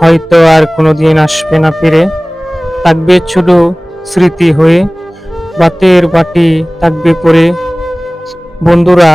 হয়তো আর কোনোদিন আসবে না ফিরে। থাকবে ছোট স্মৃতি হয়ে, বাতের বাটি থাকবে পরে বন্ধুরা,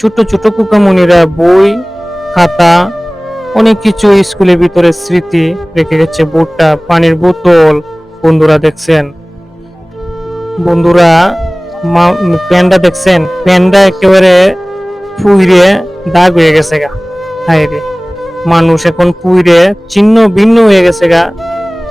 ছোট ছোট কুকামুনিরা বই, খাতা, অনেক কিছু স্কুলের ভিতরে স্মৃতি রেখে গেছে। বোর্ডটা পানির বোতল, বন্ধুরা দেখছেন। বন্ধুরা প্যান্ডা দেখছেন? প্যান্ডা একেবারে ফুইরে দাগ হয়ে গেছে গা। হায় রে। মানুষ এখন পুইরে চিহ্ন ভিন্ন হয়ে গেছে গা।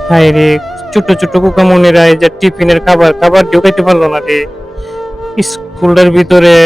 হায় রে ছোট ছোট কুকামনিরা এই যে টিফিনের খাবার খাবার ঢুকাইতে পারল না রে। স্কুলের ভিতরে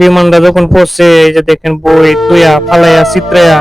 বিমানটা যখন পড়ছে, এই যে দেখেন বই তুইয়া, ফালাইয়া চিত্রায়া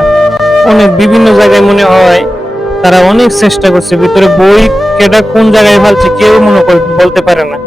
অনেক বিভিন্ন জায়গায় মনে হয় তারা অনেক চেষ্টা করছে, ভিতরে বই কেটা কোন জায়গায় ফেলছে কেউ মনে বলতে পারে না।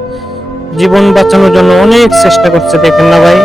জীবন বাঁচানোর জন্য অনেক চেষ্টা করছে, দেখেন না ভাই?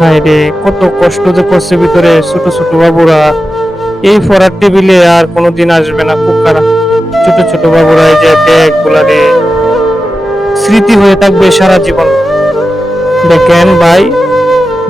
হায় রে, কত কষ্ট যে করছে ভিতরে ছোট ছোট বাবুরা। এই পড়ার টেবিলে আর কোনোদিন আসবে না কুকারা ছোট ছোট বাবুরা এই যে ব্যাগগুলা রে। স্মৃতি হয়ে থাকবে সারা জীবন। দেখেন ভাই,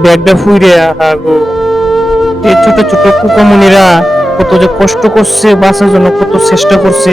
ব্যাগটা ফুইরে আগো এই ছোট ছোট কুকামুনিরা কত যে কষ্ট করছে, বাঁচার জন্য কত চেষ্টা করছে।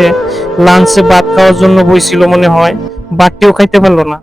লাঞ্চে ভাত খাওয়ার জন্য বইছিল মনে হয়, বাটিও খাইতে পারল না।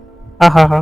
আহা হা।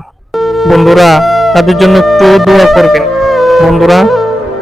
বন্ধুরা তাদের জন্য একটু দোয়া করবেন। বন্ধুরা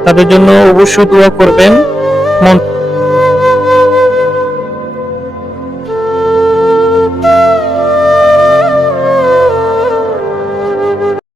তাদের জন্য অবশ্যই দোয়া করবেন। মন